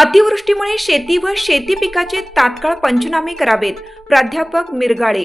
अतिवृष्टीमुळे शेती व शेती पिकाचे तात्काळ पंचनामे करावेत. प्राध्यापक मिरगाळे.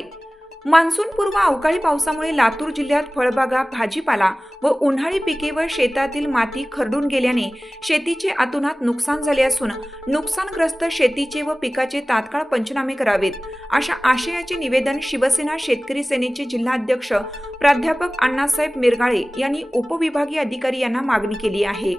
मान्सूनपूर्व अवकाळी पावसामुळे लातूर जिल्ह्यात फळबागा भाजीपाला व उन्हाळी पिके व शेतातील माती खरडून गेल्याने शेतीचे अतोनात नुकसान झाले असून नुकसानग्रस्त शेतीचे व पिकाचे तात्काळ पंचनामे करावेत. अशा आशयाचे निवेदन शिवसेना शेतकरी सेनेचे जिल्हाध्यक्ष प्राध्यापक अण्णासाहेब मिरगाळे यांनी उपविभागीय अधिकारी यांना मागणी केली आहे.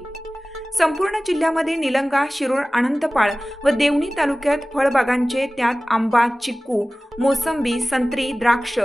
संपूर्ण जिल्ह्यामध्ये निलंगा शिरोळ अनंतपाळ व देवणी तालुक्यात फळबागांचे त्यात आंबा चिक्कू मोसंबी संत्री द्राक्ष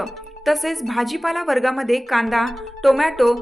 तसेच भाजीपाला वर्गामध्ये कांदा टोमॅटो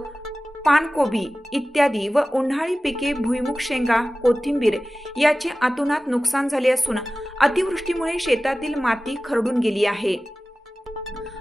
पानकोबी इत्यादी व उन्हाळी पिके भुईमुग शेंगा कोथिंबीर याचे आतुनात नुकसान झाले असून अतिवृष्टीमुळे शेतातील माती खरडून गेली आहे.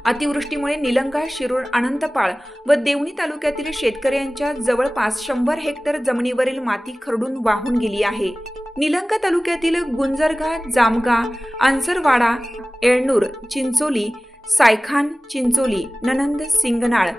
अतिवृष्टीमुळे निलंगा शिरूर अनंतपाळ व देवणी तालुक्यातील शेतकऱ्यांच्या जवळपास शंभर हेक्टर जमिनीवरील माती खरडून वाहून गेली आहे. निलंगा तालुक्यातील गुंजरगा जामगा आंसरवाडा येळनूर चिंचोली सायखान चिंचोली ननंद सिंगनाळ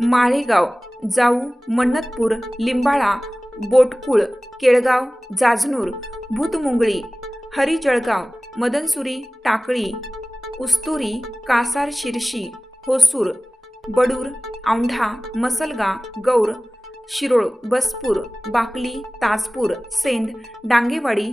माळेगाव जाऊ मन्नतपूर लिंबाळा बोटकुळ केळगाव जाजनूर भूतमुंगळी हरिजळगाव मदनसुरी टाकळी उस्तुरी कासार शिरशी होसूर बडूर औंढा मसलगा गौर शिरोळ बसपूर बाकली ताजपूर सेंद डांगेवाडी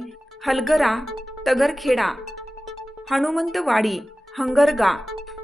हलगरा तगरखेडा हनुमंतवाडी हंगरगा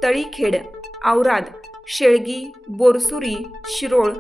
तळीखेड औराद शेळगी बोरसुरी शिरोळ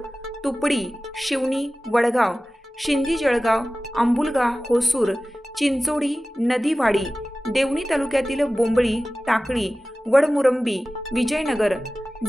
तुपडी शिवणी वडगाव शिंदी जळगाव अंबुलगा होसूर चिंचोडी नदीवाडी देवणी तालुक्यातील बोंबळी टाकळी वडमुरंबी विजयनगर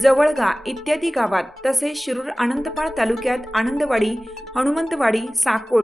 जवळगा इत्यादी गावात तसेच शिरूर अनंतपाळ तालुक्यात आनंदवाडी हनुमंतवाडी साकोळ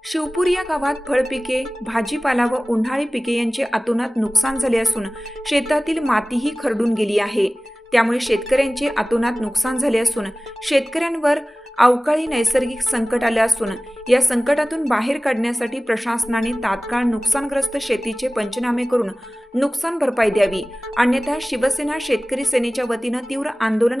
शिवपूर या गावात फळपिके भाजीपाला व उन्हाळी पिके यांचे अतोनात नुकसान झाले असून शेतातील मातीही खरडून गेली आहे. त्यामुळे शेतकऱ्यांचे अतोनात नुकसान झाले असून शेतकऱ्यांवर अवकाळी नैसर्गिक संकट आले असून या संकटातून बाहेर काढण्यासाठी प्रशासनाने तात्काळ नुकसानग्रस्त शेतीचे पंचनामे करून नुकसान भरपाई द्यावी. अन्यथा शिवसेना शेतकरी सेनेच्या वतीनं तीव्र आंदोलन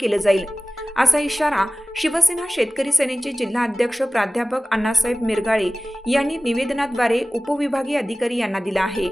केलं जाईल. असा इशारा शिवसेना शेतकरी सेनेचे जिल्हा अध्यक्ष प्राध्यापक अण्णासाहेब मिरगाळे यांनी निवेदनाद्वारे उपविभागीय अधिकारी यांना दिला आहे.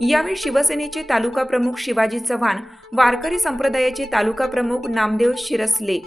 यावेळी शिवसेनेचे तालुका प्रमुख शिवाजी चव्हाण वारकरी संप्रदायाचे तालुका प्रमुख नामदेव शिरसले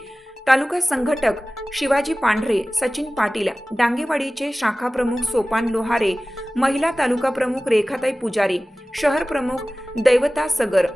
तालुका संघटक शिवाजी पांढरे सचिन पाटील डांगेवाडीचे शाखा प्रमुख सोपान लोहारे महिला तालुका प्रमुख रेखाताई पुजारी शहर प्रमुख दैवता सगर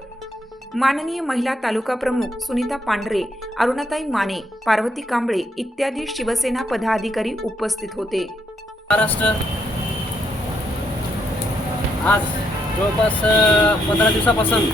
माननीय महिला तालुका प्रमुख सुनीता पांढरे अरुणाताई माने पार्वती कांबळे इत्यादी शिवसेना पदाधिकारी उपस्थित होते. महाराष्ट्र. आज जवळपास पंधरा दिवसापासून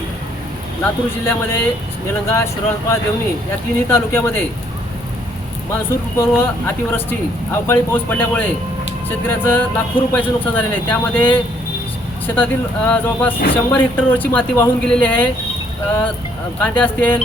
लातूर जिल्ह्यामध्ये निलंगा शिरोळपाळ देवणी या तिन्ही तालुक्यामध्ये मान्सूनपूर्व अतिवृष्टी अवकाळी पाऊस पडल्यामुळे शेतकऱ्याचं लाखो रुपयाचं नुकसान झालेलं आहे. त्यामध्ये शेतातील जवळपास शंभर हेक्टरवरची माती वाहून गेलेली आहे. कांदे असतील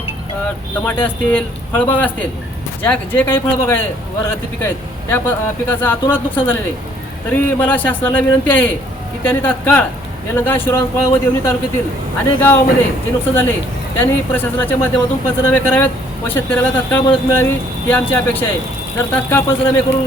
टमाटे असतील फळबाग असतील. ज्या जे काही फळबाग आहे वर्गातली पिकं आहेत त्या प पिकाचं अतोनात नुकसान झालेलं आहे. तरी मला शासनाला विनंती आहे की त्यांनी तात्काळ निलंगा शिरोळपाळ व देवणी तालुक्यातील अनेक गावामध्ये जे नुकसान झाले त्यांनी प्रशासनाच्या माध्यमातून पंचनामे करावेत व शेतकऱ्याला तात्काळ मदत मिळावी ही आमची अपेक्षा आहे. जर तात्काळ पंचनामे करून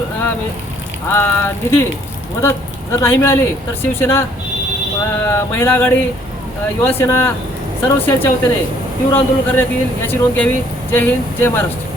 निधी मदत जर नाही मिळाली तर शिवसेना महिला आघाडी युवासेना सर्व सेलच्या वतीने तीव्र आंदोलन करण्यात येईल याची नोंद घ्यावी. जय हिंद जय महाराष्ट्र.